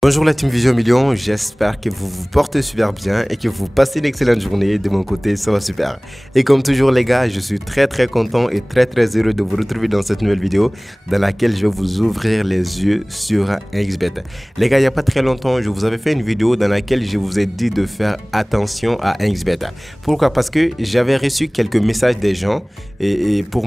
Bonjour la team Vision Million, j'espère que vous vous portez super bien et que vous passez une excellente journée. De mon côté, ça va super. Et comme toujours les gars, je suis très très content et très très heureux de vous retrouver dans cette nouvelle vidéo dans laquelle je vais vous ouvrir les yeux sur XBet. Les gars, il n'y a pas très longtemps, je vous avais fait une vidéo dans laquelle je vous ai dit de faire attention à XBet. Pourquoi? Parce que j'avais reçu quelques messages des gens et, pour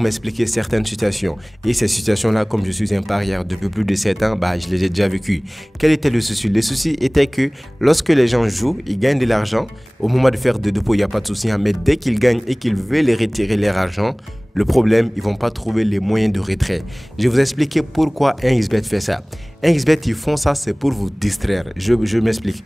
m'expliquer certaines situations. Et ces situations-là, comme je suis un parieur depuis plus de 7 ans, bah, je les ai déjà vécues. Quel était le Le souci était que lorsque les gens jouent, ils gagnent de l'argent. Au moment de faire de dépôt, il n'y a pas de souci. Hein. mais dès qu'ils gagnent et qu'ils veulent les retirer leur argent, le problème, ils vont pas trouver les moyens de retrait. Je vais vous expliquer pourquoi 1xBet fait ça. 1xBet, ils font ça, c'est pour vous distraire. Je, je m'explique.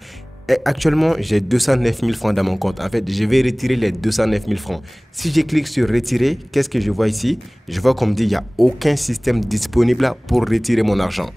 Actuellement, j'ai 209 000 francs dans mon compte. En fait, je vais retirer les 209 000 francs. Si je clique sur retirer, qu'est-ce que je vois ici? Je vois comme dit, il n'y a aucun système disponible pour retirer mon argent.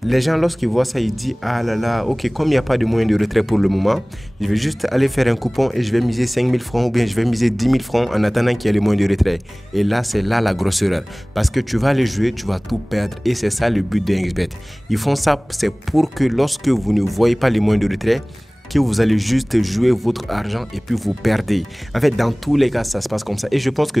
Les gens, lorsqu'ils voient ça, ils disent Ah là là, ok, comme il n'y a pas de moyen de retrait pour le moment, je vais juste aller faire un coupon et je vais miser 5 000 francs ou bien je vais miser 10 000 francs en attendant qu'il y ait le moyen de retrait. Et là, c'est là la grosse erreur. Parce que tu vas aller jouer, tu vas tout perdre et c'est ça le but d'XBet. Ils font ça, c'est pour que lorsque vous ne voyez pas les moyens de retrait, que vous allez juste jouer votre argent et puis vous perdez. En fait, dans tous les cas, ça se passe comme ça. Et je pense que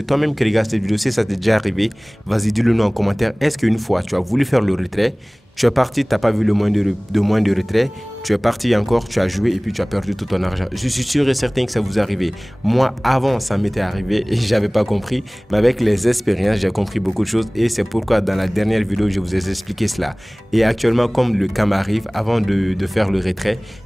toi-même qui regardes cette vidéo, si ça t'est déjà arrivé, vas-y, dis-le nous en commentaire. Est-ce qu'une fois, tu as voulu faire le retrait, tu es parti, tu n'as pas vu le moins de, moins de retrait, tu es parti encore, tu as joué et puis tu as perdu tout ton argent. Je suis sûr et certain que ça vous arrive. Moi, avant, ça m'était arrivé et j'avais pas compris. Mais avec les expériences, j'ai compris beaucoup de choses et c'est pourquoi dans la dernière vidéo, je vous ai expliqué cela. Et actuellement, comme le cas m'arrive, avant de, de, faire le retrait,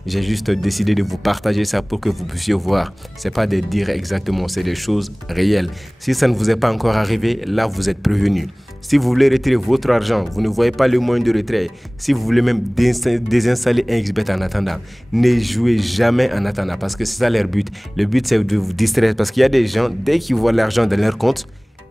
j'ai juste décidé de vous partager ça pour que vous puissiez voir. C'est pas de dire exactement, c'est des choses réelles. Si ça ne vous est pas encore arrivé, là, vous êtes prévenu. Si vous voulez retirer votre argent, vous ne voyez pas le moyen de retrait. Si vous voulez même désinstaller XBet en attendant, ne jouez jamais en attendant parce que c'est ça leur but. Le but, c'est de vous distraire parce qu'il y a des gens, dès qu'ils voient l'argent dans leur compte,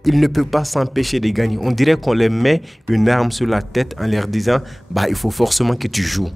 ils ne peuvent pas s'empêcher de gagner. On dirait qu'on les met une arme sur la tête en leur disant bah, il faut forcément que tu joues.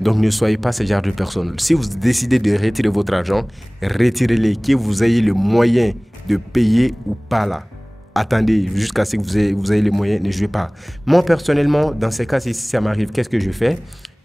Donc ne soyez pas ce genre de personne. Si vous décidez de retirer votre argent, retirez-les, que vous ayez le moyen de payer ou pas là attendez jusqu'à ce que vous ayez, les moyens, ne jouez pas. Moi, personnellement, dans ces cas, si ça m'arrive, qu'est-ce que je fais?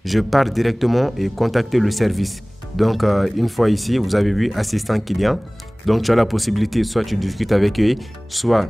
Je pars directement et contacter le service. Donc, euh, une fois ici, vous avez vu assistant client. Donc, tu as la possibilité, soit tu discutes avec eux, soit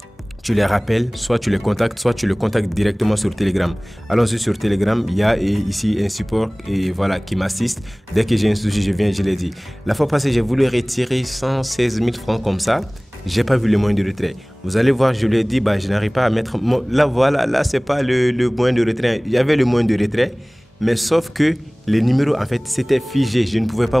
tu les rappelles, soit tu les contactes, soit tu les contactes directement sur Telegram. Allons-y sur Telegram, il y a ici un support et voilà qui m'assiste. Dès que j'ai un souci, je viens, je l'ai dit. La fois passée, j'ai voulu retirer 116 000 francs comme ça j'ai pas vu le moyen de retrait. Vous allez voir, je lui ai dit, bah, je n'arrive pas à mettre. Là, voilà, là, c'est pas le, le moyen de retrait. Il y avait le moyen de retrait, mais sauf que les numéros, en fait, c'était figé. Je ne pouvais pas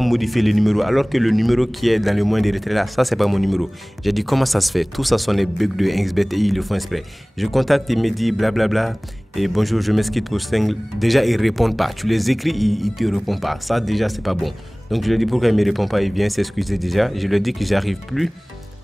modifier les numéros. Alors que le numéro qui est dans le moyen de retrait là, ça, c'est pas mon numéro. J'ai dit, comment ça se fait? Tout ça sont des bugs de XBET et ils le font exprès. Je contacte, il me dit, blablabla. Et bonjour, je m'excuse pour 5. Déjà, ils répondent pas. Tu les écris, ils, ne te répondent pas. Ça, déjà, c'est pas bon. Donc, je lui ai dit pourquoi il me répond pas? Il vient s'excuser déjà. Je lui ai dit que j'arrive plus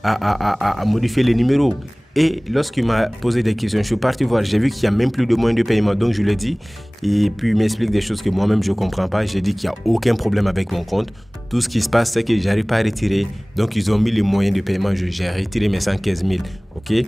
à, modifier les numéros. Et lorsqu'il m'a posé des questions, je suis parti voir, j'ai vu qu'il n'y a même plus de moyens de paiement, donc je lui ai dit. Et puis il m'explique des choses que moi-même je ne comprends pas. J'ai dit qu'il n'y a aucun problème avec mon compte. Tout ce qui se passe, c'est que j'arrive pas à retirer. Donc ils ont mis les moyens de paiement. J'ai retiré mes 115 000. OK? Et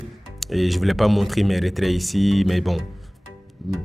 je ne voulais pas montrer mes retraits ici, mais bon,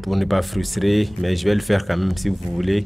pour ne pas frustrer, mais je vais le faire quand même si vous voulez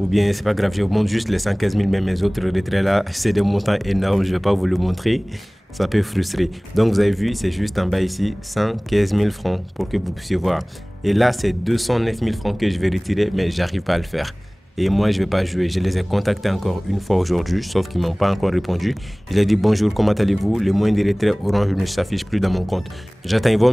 ou bien c'est pas grave, je vous montre juste les 115 000, mais mes autres retraits là, c'est des montants énormes, je vais pas vous le montrer ça peut frustrer. Donc vous avez vu, c'est juste en bas ici, 115 000 francs pour que vous puissiez voir. Et là, c'est 209 000 francs que je vais retirer, mais j'arrive pas à le faire. Et moi, je vais pas jouer. Je les ai contactés encore une fois aujourd'hui, sauf qu'ils m'ont pas encore répondu. Je leur ai dit bonjour, comment allez-vous? Le moyen de retrait Orange ne s'affiche plus dans mon compte. J'attends, ils vont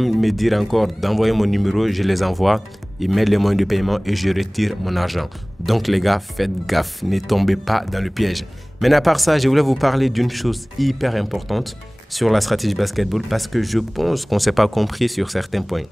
me dire encore d'envoyer mon numéro, je les envoie, ils mettent les moyens de paiement et je retire mon argent. Donc les gars, faites gaffe, ne tombez pas dans le piège. Mais à part ça, je voulais vous parler d'une chose hyper importante sur la stratégie basketball parce que je pense qu'on ne s'est pas compris sur certains points.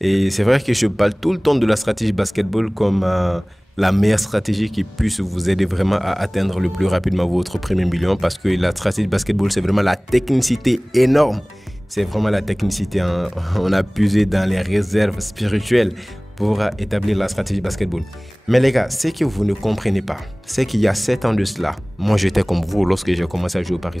Et c'est vrai que je parle tout le temps de la stratégie basketball comme euh, la meilleure stratégie qui puisse vous aider vraiment à atteindre le plus rapidement votre premier million parce que la stratégie basketball, c'est vraiment la technicité énorme. C'est vraiment la technicité. Hein. On a puisé dans les réserves spirituelles pour établir la stratégie basketball. Mais les gars, ce que vous ne comprenez pas, c'est qu'il y a 7 ans de cela, moi j'étais comme vous lorsque j'ai commencé à jouer au paris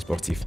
sportif.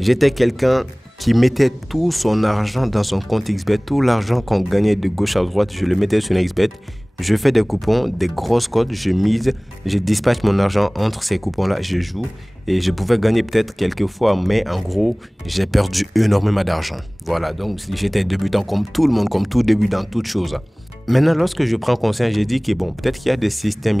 J'étais quelqu'un qui mettait tout son argent dans son compte XBET, tout l'argent qu'on gagnait de gauche à droite, je le mettais sur XBET. je fais des coupons, des grosses codes, je mise, je dispatche mon argent entre ces coupons-là, je joue et je pouvais gagner peut-être quelques fois, mais en gros, j'ai perdu énormément d'argent. Voilà, donc j'étais débutant comme tout le monde, comme tout débutant, toute chose. Maintenant, lorsque je prends conscience, j'ai dit que bon, peut-être qu'il y a des systèmes,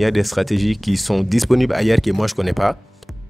il y a des stratégies qui sont disponibles ailleurs que moi je connais pas.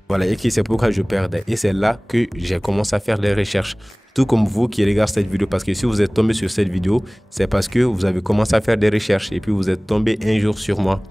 Voilà, et qui c'est pourquoi je perdais. Et c'est là que j'ai commencé à faire des recherches. Tout comme vous qui regardez cette vidéo, parce que si vous êtes tombé sur cette vidéo, c'est parce que vous avez commencé à faire des recherches et puis vous êtes tombé un jour sur moi.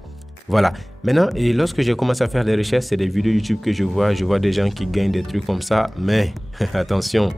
Voilà. Maintenant, et lorsque j'ai commencé à faire des recherches, c'est des vidéos YouTube que je vois. Je vois des gens qui gagnent des trucs comme ça. Mais attention,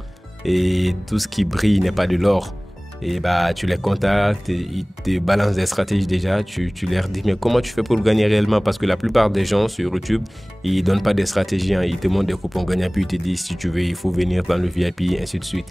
et tout ce qui brille n'est pas de l'or et bah tu les contactes, ils te balancent des stratégies déjà, tu, tu, leur dis mais comment tu fais pour gagner réellement? Parce que la plupart des gens sur YouTube, ils donnent pas des stratégies, hein. ils te montrent des coupons gagnants puis ils te disent si tu veux il faut venir dans le VIP ainsi de suite.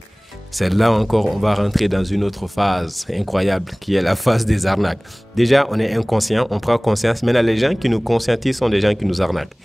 C'est là encore on va rentrer dans une autre phase incroyable qui est la phase des arnaques. Déjà on est inconscient, on prend conscience, maintenant les gens qui nous conscientisent sont des gens qui nous arnaquent.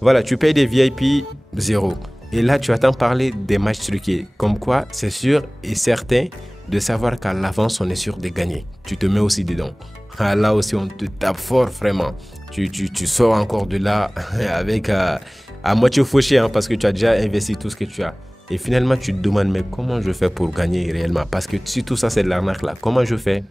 Voilà, tu payes des VIP zéro. Et là, tu attends parler des matchs truqués. Comme quoi, c'est sûr et certain, de savoir qu'à l'avance, on est sûr de gagner. Tu te mets aussi dedans. Ah, là aussi, on te tape fort, vraiment. Tu, tu, sors encore de là avec euh, à moitié fauché, hein, parce que tu as déjà investi tout ce que tu as. Et finalement, tu te demandes, mais comment je fais pour gagner réellement? Parce que si tout ça, c'est de l'arnaque là, comment je fais?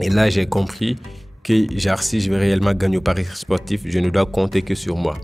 Et là, j'ai compris que, si je veux réellement gagner au Paris sportif, je ne dois compter que sur moi.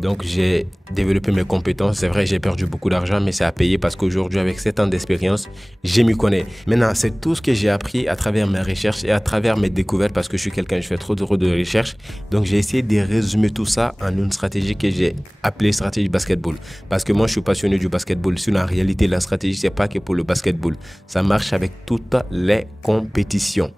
Donc j'ai développé mes compétences. C'est vrai, j'ai perdu beaucoup d'argent, mais c'est à payer parce qu'aujourd'hui, avec 7 ans d'expérience, je m'y connais. Maintenant, c'est tout ce que j'ai appris à travers mes recherches et à travers mes découvertes parce que je suis quelqu'un, je fais trop de, recherches. Donc j'ai essayé de résumer tout ça en une stratégie que j'ai appelée stratégie basketball. Parce que moi, je suis passionné du basketball. Sinon, en réalité, la stratégie, c'est pas que pour le basketball. Ça marche avec toutes les compétitions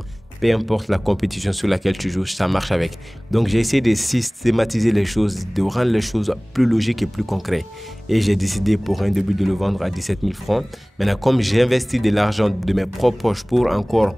peu importe la compétition sur laquelle tu joues, ça marche avec. Donc j'ai essayé de systématiser les choses, de rendre les choses plus logiques et plus concrètes. Et j'ai décidé pour un début de le vendre à 17 000 francs. Maintenant, comme j'ai investi de l'argent de mes propres poches pour encore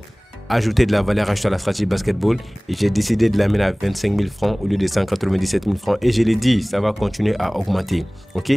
ajouter de la valeur ajoutée à la stratégie basketball. Et j'ai décidé de l'amener à 25 000 francs au lieu de 197 000 francs. Et je l'ai dit ça va continuer à augmenter. Ok?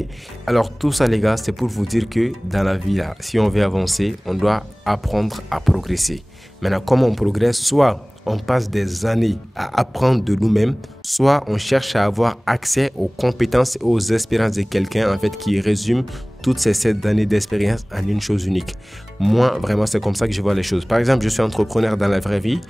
Alors tout ça les gars c'est pour vous dire que dans la vie là si on veut avancer on doit apprendre à progresser. Maintenant comment on progresse? Soit on passe des années à apprendre de nous-mêmes, soit on cherche à avoir accès aux compétences et aux expériences de quelqu'un en fait qui résume toutes ces sept années d'expérience en une chose unique. Moi, vraiment, c'est comme ça que je vois les choses. Par exemple, je suis entrepreneur dans la vraie vie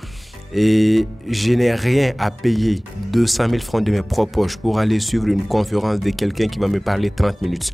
et je n'ai rien à payer 200 000 francs de mes propres poches pour aller suivre une conférence de quelqu'un qui va me parler 30 minutes.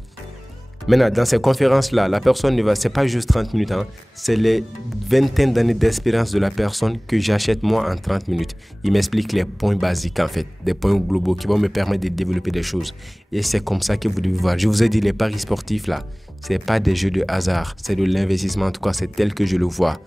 Maintenant, dans ces conférences-là, la personne ne va, c'est pas juste 30 minutes, hein, c'est les vingtaines d'années d'expérience de la personne que j'achète moi en 30 minutes. Il m'explique les points basiques en fait, des points globaux qui vont me permettre de développer des choses. Et c'est comme ça que vous devez voir. Je vous ai dit, les paris sportifs là, c'est pas des jeux de hasard, c'est de l'investissement. En tout cas, c'est tel que je le vois.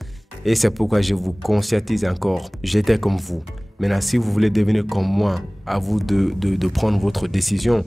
Et c'est pourquoi je vous conscientise encore. J'étais comme vous. Maintenant, si vous voulez devenir comme moi, à vous de, prendre votre décision.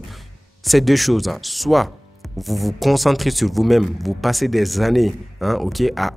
C'est deux choses. Hein. Soit vous vous concentrez sur vous-même, vous passez des années hein, à,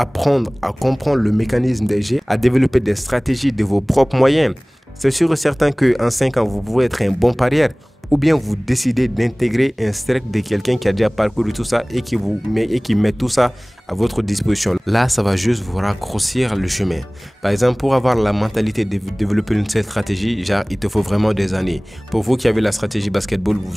apprendre, à comprendre le mécanisme des jeux, à développer des stratégies de vos propres moyens. C'est sûr et certain qu'en 5 ans, vous pouvez être un bon parieur ou bien vous décidez d'intégrer un cercle de quelqu'un qui a déjà parcouru tout ça et qui vous met et qui met tout ça à votre disposition. Là, ça va juste vous raccourcir le chemin. Par exemple, pour avoir la mentalité de développer une telle stratégie, genre, il te faut vraiment des années. Pour vous qui avez la stratégie basketball, vous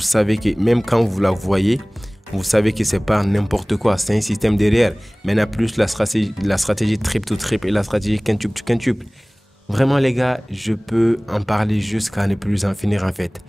savez que même quand vous la voyez, vous savez que c'est pas n'importe quoi, c'est un système derrière. Maintenant, plus la stratégie, la stratégie trip to trip et la stratégie quintuple to quintuple. Vraiment, les gars, je peux en parler jusqu'à ne plus en finir en fait.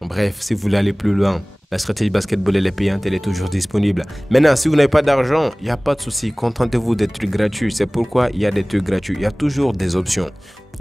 Bref, si vous voulez aller plus loin, la stratégie basketball elle est payante, elle est toujours disponible. Maintenant, si vous n'avez pas d'argent, il n'y a pas de souci. Contentez-vous des trucs gratuits. C'est pourquoi il y a des trucs gratuits. Il y a toujours des options.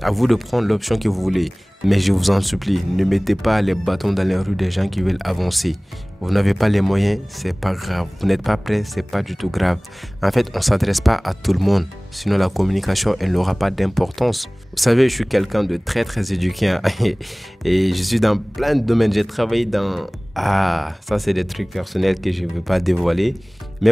À vous de prendre l'option que vous voulez. Mais je vous en supplie, ne mettez pas les bâtons dans les rues des gens qui veulent avancer. Vous n'avez pas les moyens, c'est pas grave. Vous n'êtes pas prêt, c'est pas du tout grave. En fait, on s'adresse pas à tout le monde. Sinon, la communication, elle n'aura pas d'importance. Vous savez, je suis quelqu'un de très très éduqué hein. et je suis dans plein de domaines. J'ai travaillé dans... Ah, ça c'est des trucs personnels que je ne veux pas dévoiler. Mais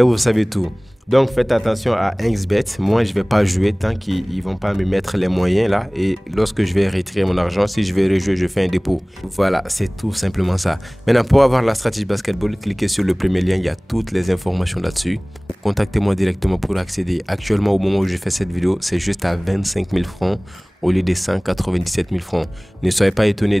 vous savez tout. Donc faites attention à XBet. Moi, je ne vais pas jouer tant qu'ils ne vont pas me mettre les moyens là. Et lorsque je vais retirer mon argent, si je vais rejouer, je fais un dépôt. Voilà, c'est tout simplement ça. Maintenant, pour avoir la stratégie basketball, cliquez sur le premier lien. Il y a toutes les informations là-dessus. Contactez-moi directement pour accéder. Actuellement, au moment où je fais cette vidéo, c'est juste à 25 000 francs au lieu des 197 000 francs. Ne soyez pas étonnés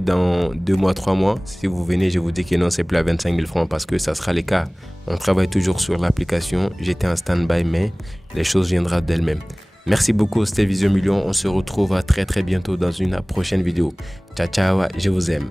dans deux mois, trois mois. Si vous venez, je vous dis que non, c'est plus à 25 000 francs parce que ça sera le cas. On travaille toujours sur l'application. J'étais en stand-by, mais les choses viendront d'elles-mêmes. Merci beaucoup, c'était Vision Million. On se retrouve très très bientôt dans une prochaine vidéo. Ciao, ciao, je vous aime.